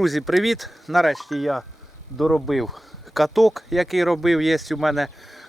Друзі, привіт! Нарешті я доробив каток, який робив. Є у мене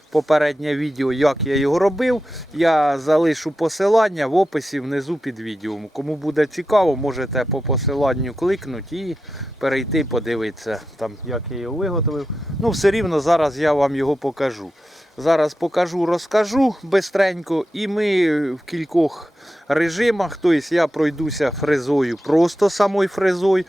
попереднє відео, як я його робив. Я залишу посилання в описі внизу під відео. Кому буде цікаво, можете по посиланню кликнути і перейти, подивитися, там, як я його виготовив. Ну, все рівно зараз я вам його покажу. Зараз покажу, розкажу бистренько, і ми в кількох режимах. Тобто я пройдуся фрезою, просто самою фрезою,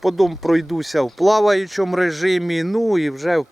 потім пройдуся в плаваючому режимі, ну і вже в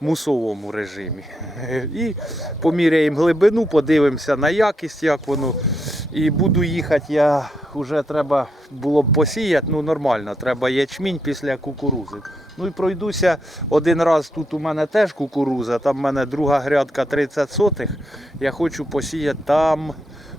примусовому режимі. І поміряємо глибину, подивимося на якість, як воно. І буду їхати, я вже треба було б посіяти, ну нормально, треба ячмінь після кукурузи. Ну і пройдуся один раз тут у мене теж кукуруза, там в мене друга грядка 30 сотих. Я хочу посіяти там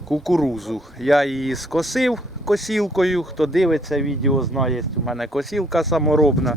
кукурузу. Я її скосив косілкою. Хто дивиться відео, знає, у мене косілка саморобна.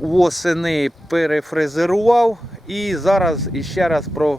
Восени перефрезерував і зараз іще раз про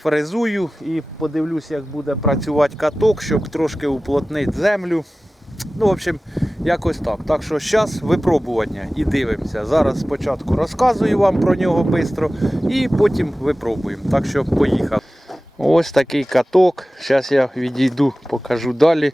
фрезую і подивлюсь, як буде працювати каток, щоб трошки уплотнити землю. Ну, в общем, якось так. Так що зараз випробування і дивимося. Зараз спочатку розказую вам про нього швидко і потім випробуємо. Так що поїхав. Ось такий каток. Зараз я відійду, покажу далі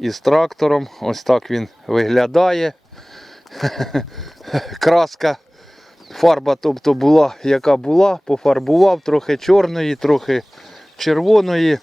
із трактором. Ось так він виглядає. Краска фарба, тобто була, яка була, пофарбував трохи чорної, трохи червоної.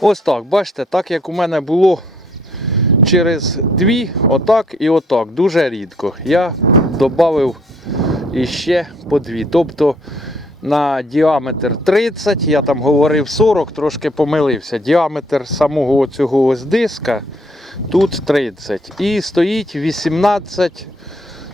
Ось так, бачите, так як у мене було через дві, отак і отак, дуже рідко. Я додав іще по дві. Тобто на діаметр 30, я там говорив 40, трошки помилився. Діаметр самого цього ось диска тут 30. І стоїть 18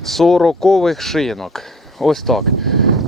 сорокових шинок. Ось так.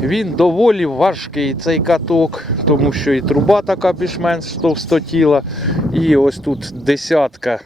Він доволі важкий цей каток, тому що і труба така більш-менш товстотіла. І ось тут десятка,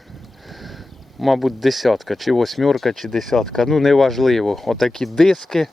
мабуть, десятка, чи восьмерка, чи десятка, ну неважливо. Отакі диски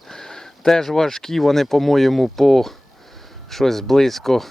теж важкі, вони, по-моєму, по щось близько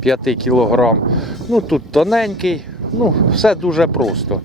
5 кілограм. Ну тут тоненький, ну все дуже просто.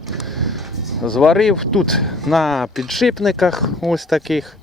Зварив тут на підшипниках ось таких.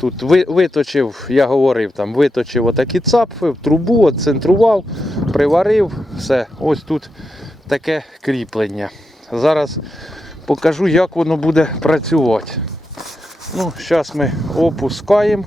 Тут виточив, я говорив, там виточив отакі цапфи, в трубу, отцентрував, приварив, все. Ось тут таке кріплення. Зараз покажу, як воно буде працювати. Ну, зараз ми опускаємо.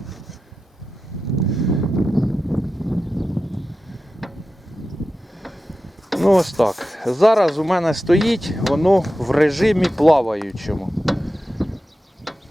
Ну ось так. Зараз у мене стоїть воно в режимі плаваючому.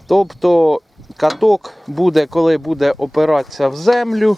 Тобто каток буде, коли буде опиратися в землю,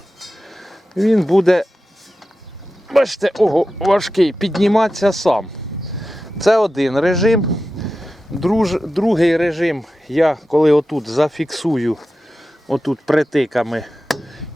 він буде, бачите, ого, важкий, підніматися сам. Це один режим. Друж, другий режим я коли отут зафіксую отут притиками.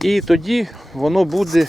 І тоді воно буде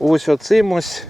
ось оцим ось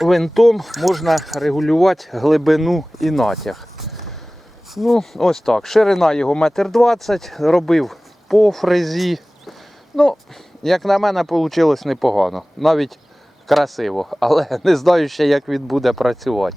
винтом можна регулювати глибину і натяг. Ну, ось так. Ширина його метр двадцять, робив по фрезі. Ну, як на мене, вийшло непогано. Навіть красиво, але не знаю ще, як він буде працювати.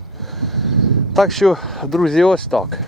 Так що, друзі, ось так.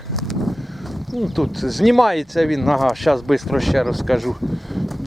Ну, тут знімається він, ага, зараз швидко ще розкажу.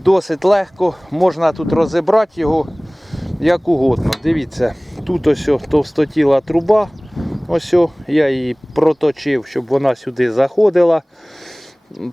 Досить легко, можна тут розібрати його як угодно. Дивіться, тут ось товстотіла труба. Ось я її проточив, щоб вона сюди заходила.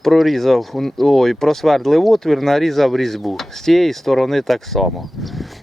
Прорізав, ой, просвердлив отвір, нарізав різьбу. З цієї сторони так само.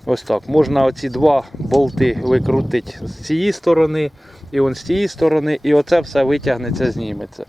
Ось так. Можна оці два болти викрутити з цієї сторони і он з цієї сторони, і оце все витягнеться, зніметься.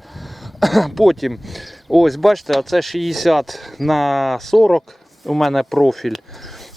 Потім, ось бачите, оце 60 на 40 у мене профіль.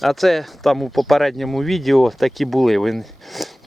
А це там у попередньому відео такі були. Він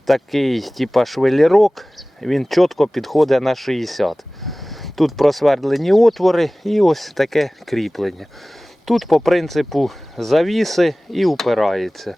такий, типа швелірок, він чітко підходить на 60. Тут просвердлені отвори і ось таке кріплення. Тут по принципу завіси і упирається.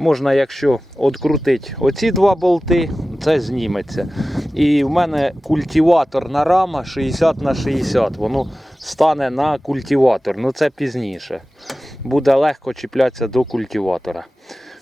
Можна, якщо відкрутити оці два болти, це зніметься. І в мене культиваторна рама 60 на 60. Воно стане на культиватор. Ну це пізніше. Буде легко чіплятися до культиватора.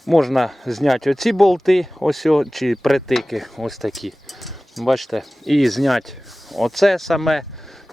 Можна зняти оці болти, ось чи притики, ось такі. Бачите, і зняти оце саме.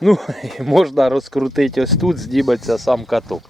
Ну, і можна розкрутити ось тут, здібеться сам каток.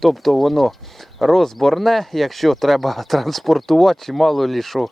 Тобто воно розборне, якщо треба транспортувати, чи мало лі що,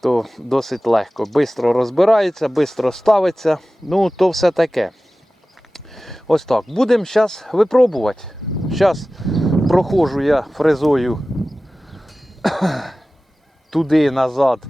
то досить легко. Бистро розбирається, бистро ставиться. Ну, то все таке. Ось так. Будемо зараз випробувати. Зараз проходжу я фрезою туди назад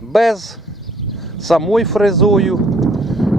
без самою фрезою.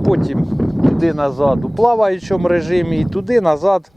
Потім туди назад у плаваючому режимі і туди назад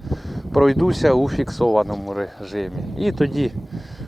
пройдуся у фіксованому режимі. І тоді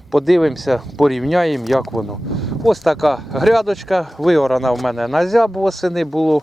подивимося, порівняємо, як воно. Ось така грядочка, виорана в мене на зяб восени було.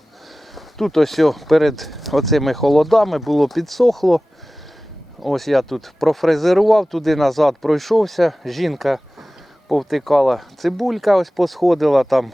Тут ось перед оцими холодами було підсохло. Ось я тут профрезерував, туди назад пройшовся. Жінка повтикала цибулька, ось посходила, там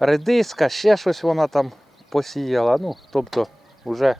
редиска, ще щось вона там посіяла. Ну, тобто, вже,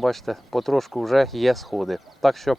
бачите, потрошку вже є сходи. Так що,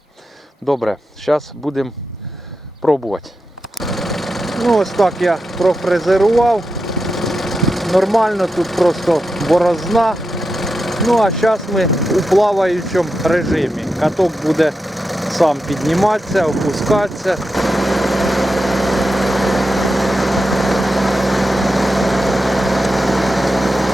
добре, зараз будемо пробувати. Ну, ось так я профрезерував. Нормально, тут просто борозна. Ну а зараз ми у плаваючому режимі. Каток буде сам підніматися, опускатися.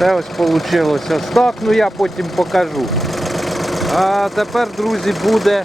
Це ось вийшло стак, ну я потім покажу. А тепер, друзі, буде.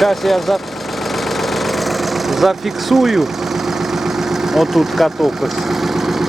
Зараз я за... зафіксую отут каток.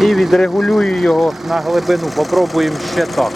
І відрегулюю його на глибину. Попробуємо ще так.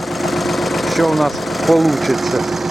Що у нас вийде.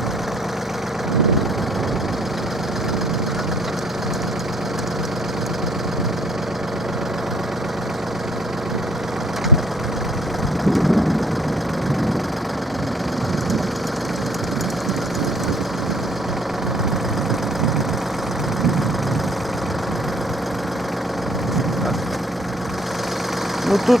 Ну тут,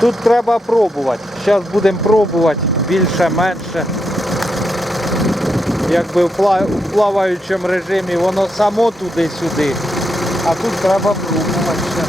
тут треба пробувати. Зараз будемо пробувати більше, менше. Якби в плаваючому режимі воно само туди-сюди. А тут треба пробувати ще.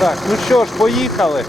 Так, ну що ж, поїхали.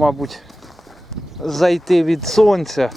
Мабуть, зайти від сонця.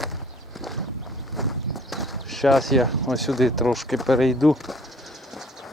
Зараз я ось сюди трошки перейду.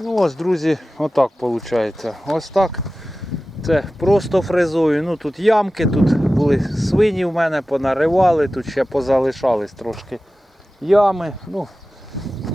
Ну ось, друзі, отак виходить. Ось так. Це просто фрезою. Ну тут ямки, тут були свині в мене, понаривали, тут ще позалишались трошки ями. Ну,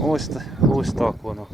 ось, ось так воно.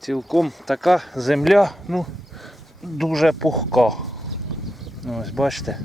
Цілком така земля, ну, дуже пухка. Ну, ось бачите,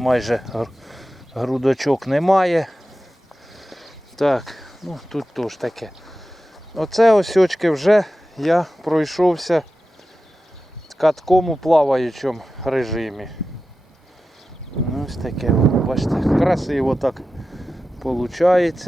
майже грудочок немає. Так, ну тут теж таке. Оце ось вже я пройшовся катком у плаваючому режимі. Ну, ось таке бачите, красиво так виходить.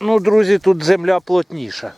Ну, друзі, тут земля плотніша.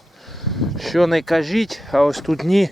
Що не кажіть, а ось тут ні.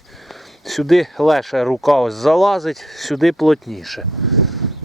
Сюди легше рука ось залазить, сюди плотніше.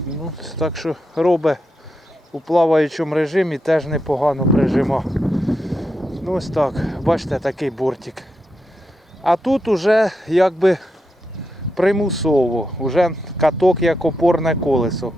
Ну, так що робить у плаваючому режимі теж непогано прижима. Ну ось так, бачите, такий бортик. А тут уже якби примусово, уже каток як опорне колесо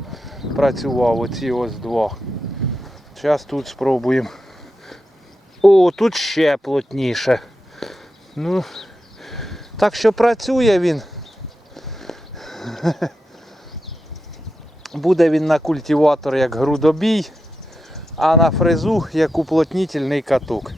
працював, оці ось два. Зараз тут спробуємо. О, тут ще плотніше. Ну, так що працює він. Буде він на культиватор як грудобій, а на фрезу як уплотнительний каток.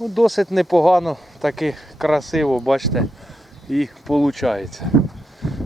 Ну, досить непогано, таки красиво, бачите, і виходить.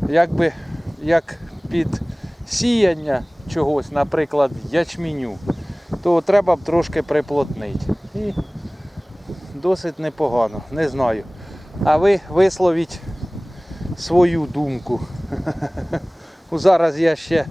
Якби як під сіяння чогось, наприклад, ячменю, то треба б трошки приплотнити. І досить непогано, не знаю. А ви висловіть свою думку. Ну, Зараз я ще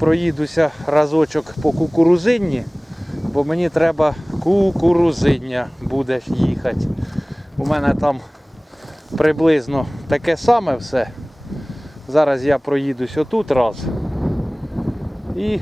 проїдуся разочок по кукурузинні, бо мені треба кукурузиння буде їхати. У мене там приблизно таке саме все. Зараз я проїдусь отут раз. І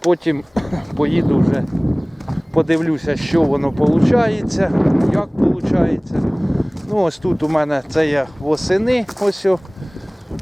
потім поїду вже, подивлюся, що воно виходить, як виходить. Ну ось тут у мене це я восени ось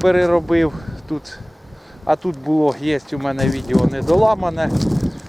переробив тут. А тут було, є у мене відео недоламане.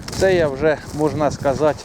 Це я вже, можна сказати,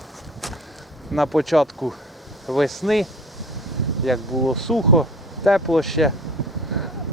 на початку весни, як було сухо, тепло ще.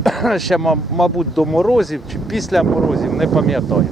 Ще, мабуть, до морозів чи після морозів, не пам'ятаю.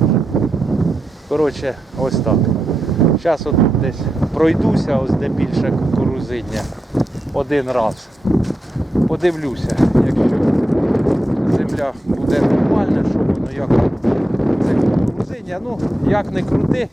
Коротше, ось так. Зараз отут десь пройдуся, ось де більше кукурузиння один раз. Подивлюся, якщо земля буде нормальна, що воно як це кукурузиння. Ну, як не крути,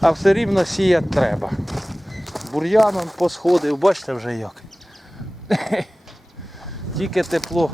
а все рівно сіяти треба. Бур'яном посходив, бачите вже як. Тільки тепло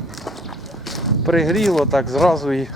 пригріло, так зразу і.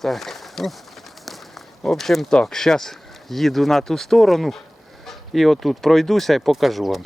Так. В общем так, зараз їду на ту сторону і отут пройдуся і покажу вам.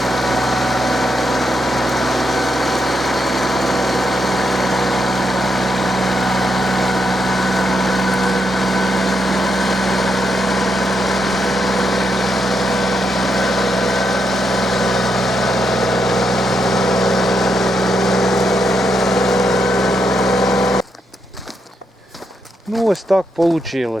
Ось так вийшло.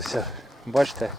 Бачите,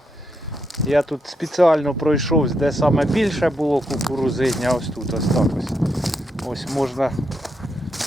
я тут спеціально пройшов, де саме більше було кукурузиння, ось тут ось так ось. Ось можна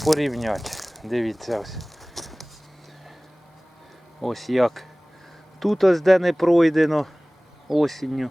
порівняти. Дивіться ось. Ось як. Тут ось де не пройдено осінню.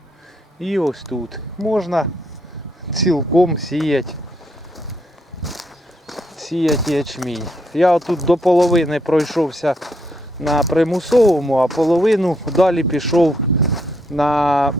І ось тут. Можна цілком сіяти. Сіяти ячмінь. Я отут до половини пройшовся на примусовому, а половину далі пішов на,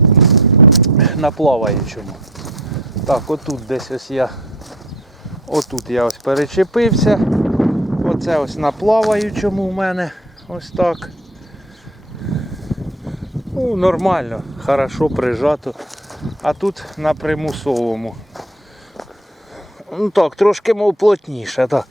на плаваючому. Так, отут десь ось я. Отут я ось перечепився. Оце ось на плаваючому в мене. Ось так. Ну, нормально, хорошо прижато. А тут на примусовому. Ну так, трошки мов плотніше, так.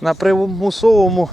На примусовому,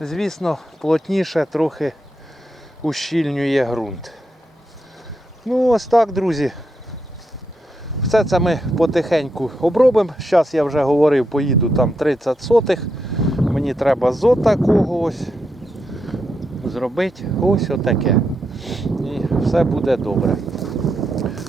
звісно, плотніше трохи ущільнює ґрунт. Ну, ось так, друзі. Все це ми потихеньку обробимо. Зараз я вже говорив, поїду там 30 сотих. Мені треба з отакого ось зробити ось отаке. І все буде добре.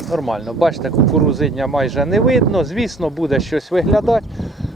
Нормально, бачите, кукурузиння майже не видно. Звісно, буде щось виглядати,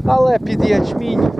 але під ячмінь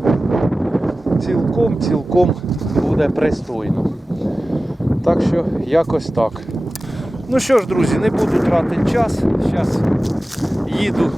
цілком цілком буде пристойно. Так що якось так. Ну що ж, друзі, не буду тратити час. Зараз їду.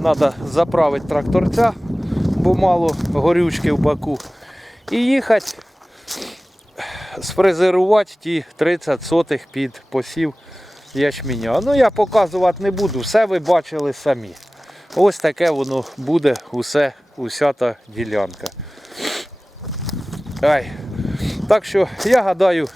Треба заправити тракторця, бо мало горючки в баку. І їхати сфрезерувати ті 30 сотих під посів ячменя. Ну я показувати не буду, все ви бачили самі. Ось таке воно буде усе, уся та ділянка. Ай. Так що я гадаю,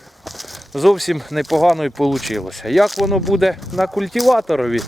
зовсім непогано і вийшло. Як воно буде на культиваторові?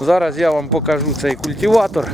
Зараз я вам покажу цей культиватор.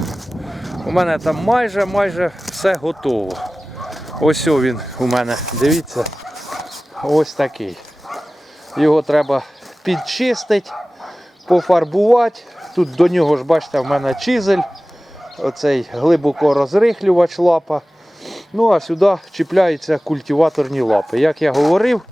У мене там майже майже все готово. Ось він у мене, дивіться, ось такий. Його треба підчистити, пофарбувати. Тут до нього ж бачите, в мене чизель, оцей глибоко розрихлювач лапа. Ну а сюди чіпляються культиваторні лапи. Як я говорив,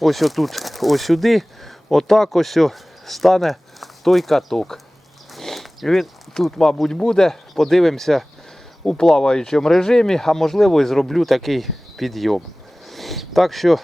ось отут, ось сюди, отак ось стане той каток. Він тут, мабуть, буде. Подивимося у плаваючому режимі, а можливо і зроблю такий підйом. Так що,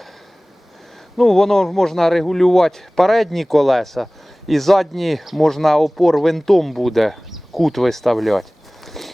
ну, воно можна регулювати передні колеса і задні можна опор винтом буде кут виставляти.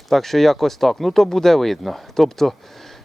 Так що якось так. Ну то буде видно. Тобто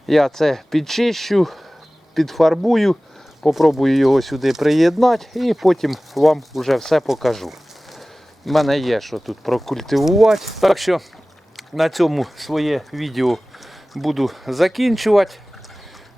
я це підчищу, підфарбую, попробую його сюди приєднати і потім вам вже все покажу. У мене є що тут прокультивувати. Так що на цьому своє відео буду закінчувати.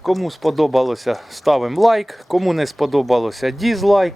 Кому сподобалося, ставимо лайк. Кому не сподобалося, дізлайк.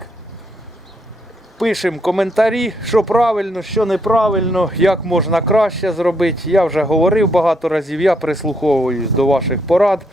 Пишемо коментарі, що правильно, що неправильно, як можна краще зробити. Я вже говорив багато разів, я прислуховуюсь до ваших порад.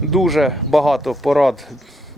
Дуже багато порад,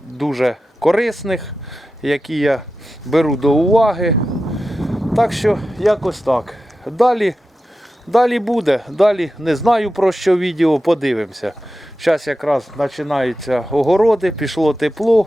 дуже корисних, які я беру до уваги. Так що якось так. Далі, далі буде. Далі не знаю про що відео, подивимося. Зараз якраз починаються огороди, пішло тепло.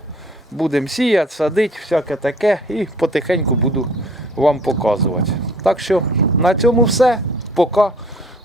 Будемо сіяти, садити, всяке таке і потихеньку буду вам показувати. Так що на цьому все. Пока.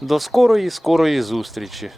До скорої, скорої зустрічі.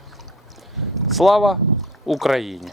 Слава Україні!